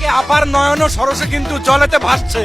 আজকে আপার নয়ন সরসে কিন্তু জলেতে ভাসছে।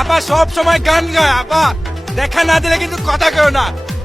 আপা সব সময় গান গায় আপা। দেখা না দিলে কিন্তু কথা কেউ না।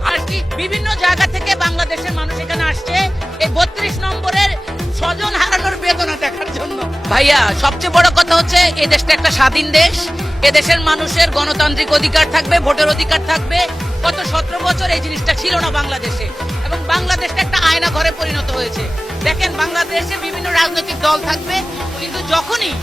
আর কি বিভিন্ন জায়গা থেকে বাংলাদেশের মানুষ এখানে আসছে এই বত্রিশ নম্বরের স্বজন হারানোর বেদনা দেখার জন্য। ভাইয়া সবচেয়ে বড় কথা হচ্ছে এই দেশটা একটা স্বাধীন দেশ। এদেশের মানুষের গণতান্ত্রিক অধিকার থাকবে ভোটের অধিকার থাকবে। গত সতেরো বছর এই জিনিসটা ছিল না বাংলাদেশে। এবং বাংলাদেশটা একটা আয়না ঘরে পরিণত হয়েছে। দেখেন বাংলাদেশে বিভিন্ন রাজনৈতিক দল থাকবে, কিন্তু যখনই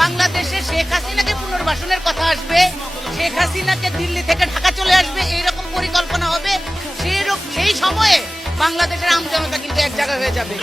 বাংলাদেশে শেখ হাসিনাকে পুনর্বাসনের কথা আসবে, শেখ হাসিনাকে দিল্লি থেকে ঢাকা চলে আসবে, এইরকম পরিকল্পনা হবে সেইরকম সেই সময়ে বাংলাদেশের আমজনতা কিন্তু এক জায়গায় হয়ে যাবে।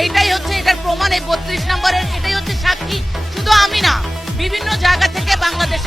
এইটাই হচ্ছে এটার প্রমাণ, এই বত্রিশ নম্বরের, এটাই হচ্ছে সাক্ষী। শুধু আমি না, বিভিন্ন জায়গা থেকে বাংলাদেশের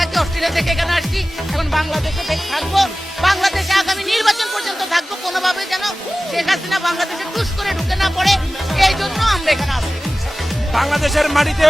থাকি, অস্ট্রেলিয়া থেকে এখানে আসছি। এখন বাংলাদেশে থেকে থাকব। বাংলাদেশে আগামী নির্বাচন পর্যন্ত থাকব কোনোভাবে যেন শেখ হাসিনা বাংলাদেশে টুস করে ঢুকে না পড়ে, এই জন্য আমরা এখানে আসছি বাংলাদেশের মাটিতে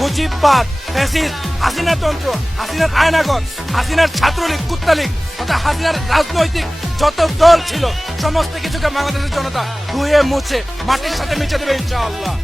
মুজিববাদ, ফ্যাসিস্ট হাসিনা তন্ত্র, হাসিনার আয়নাগর, হাসিনার ছাত্রলীগ, কুত্তালীগ, তথা হাসিনার রাজনৈতিক যত দল ছিল, সমস্ত কিছুকে বাংলাদেশের জনতা ধুয়ে মুছে, মাটির সাথে মিশে দেবে ইনশাআল্লাহ।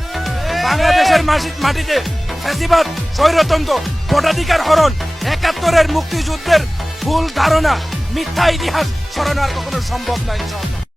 বাংলাদেশের মাটিতে ফ্যাসিবাদ স্বৈরতন্ত্র, ভোটাধিকার হরণ, একাত্তরের মুক্তিযুদ্ধের ভুল ধারণা, মিথ্যা ইতিহাস সরানো আর কখনো সম্ভব নয়